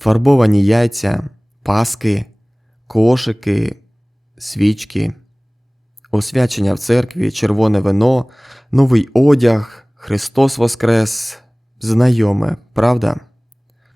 фарбовані яйця, паски, кошики, свічки, освячення в церкві, червоне вино, новий одяг, Христос Воскрес, знайоме, правда?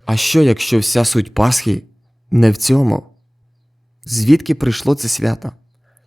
А що, якщо вся суть Пасхи не в цьому? Звідки прийшло це свято?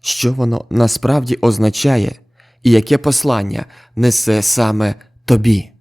Що воно насправді означає, і яке послання несе саме тобі?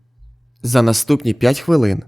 За наступні 5 хвилин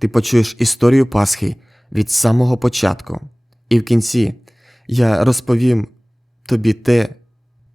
ти почуєш історію Пасхи від самого початку, і в кінці я розповім тобі те,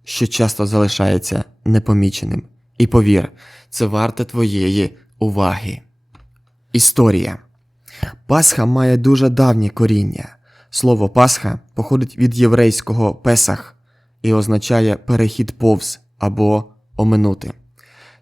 що часто залишається непоміченим. І повір, це варте твоєї уваги. Історія. Пасха має дуже давнє коріння. Слово Пасха походить від єврейського песах і означає перехід повз або оминути.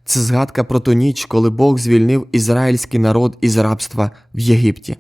Це згадка про ту ніч, коли Бог звільнив ізраїльський народ із рабства в Єгипті.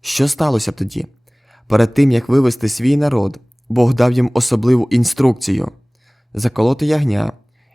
Що сталося тоді? Перед тим як вивести свій народ, Бог дав їм особливу інструкцію заколоти ягня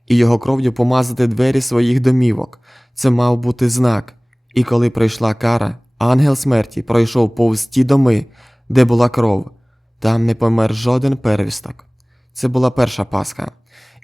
і його кров'ю помазати двері своїх домівок. Це мав бути знак. І коли прийшла кара, ангел смерті пройшов повз ті доми, де була кров. Там не помер жоден первісток. Це була перша Пасха.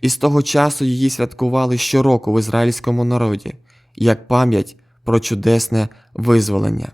І з того часу її святкували щороку в ізраїльському народі, як пам'ять про чудесне визволення.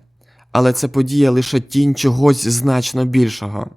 Але це подія лише тінь чогось значно більшого.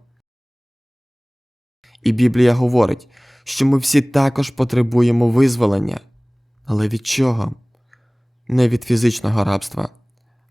І Біблія говорить, що ми всі також потребуємо визволення. Але від чого? Не від фізичного рабства,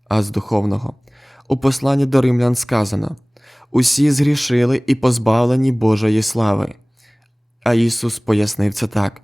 а з духовного. У посланні до римлян сказано: усі згрішили і позбавлені Божої слави. А Ісус пояснив це так: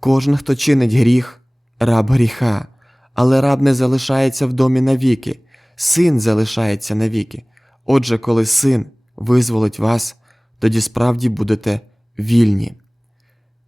кожен, хто чинить гріх, раб гріха, але раб не залишається в домі навіки, син залишається навіки. Отже, коли син визволить вас, тоді справді будете вільні.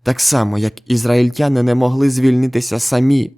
Так само, як ізраїльтяни не могли звільнитися самі,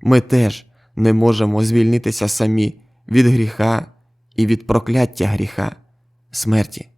ми теж не можемо звільнитися самі від гріха і від прокляття гріха, смерті.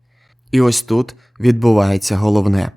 І ось тут відбувається головне.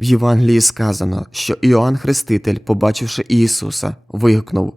В Євангелії сказано, що Іоанн Хреститель, побачивши Ісуса, вигукнув: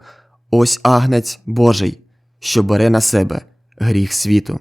Ось агнець Божий, що бере на себе гріх світу.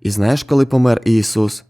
І знаєш, коли помер Ісус?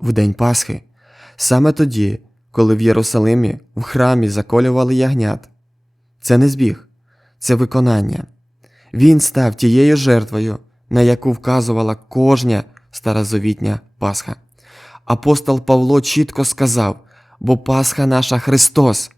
В день Пасхи, саме тоді, коли в Єрусалимі в храмі заколювали ягнят. Це не збіг, це виконання. Він став тією жертвою, на яку вказувала кожня старозавітня Пасха. Апостол Павло чітко сказав, бо Пасха наша Христос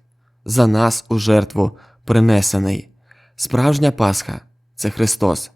за нас у жертву принесений. Справжня Пасха це Христос.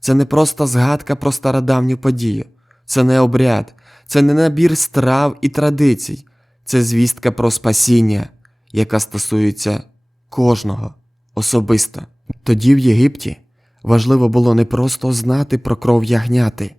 Це не просто згадка про стародавню подію, це не обряд, це не набір страв і традицій, це звістка про спасіння, яка стосується кожного особисто. Тоді в Єгипті важливо було не просто знати про кров ягняти,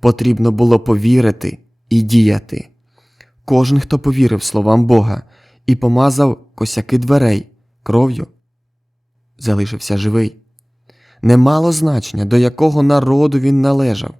потрібно було повірити і діяти. Кожен, хто повірив словам Бога і помазав косяки дверей кров'ю, залишився живий. Не мало значення, до якого народу він належав,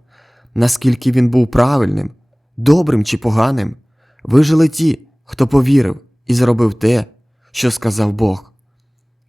наскільки він був правильним, добрим чи поганим. Вижили ті, хто повірив і зробив те, що сказав Бог.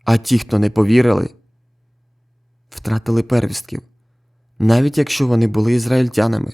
А ті, хто не повірили, втратили первістків, навіть якщо вони були ізраїльтянами,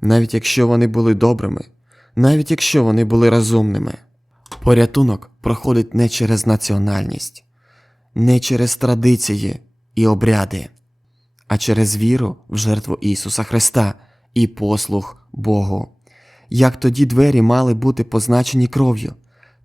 навіть якщо вони були добрими, навіть якщо вони були розумними. Порятунок проходить не через національність, не через традиції і обряди, а через віру в жертву Ісуса Христа і послух Богу. Як тоді двері мали бути позначені кров'ю,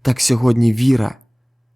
так сьогодні віра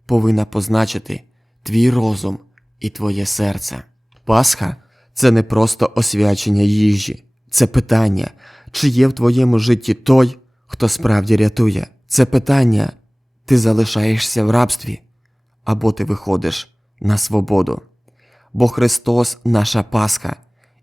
повинна позначити твій розум і твоє серце. Пасха це не просто освячення їжі, це питання, чи є в твоєму житті той, хто справді рятує. Це питання, ти залишаєшся в рабстві, або ти виходиш на свободу. Бо Христос наша Пасха,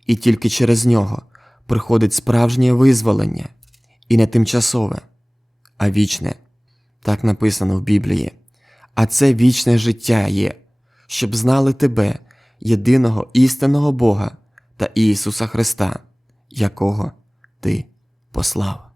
і тільки через нього приходить справжнє визволення, і не тимчасове, а вічне. Так написано в Біблії. А це вічне життя є, щоб знали тебе, єдиного істинного Бога та Ісуса Христа, якого ти послав.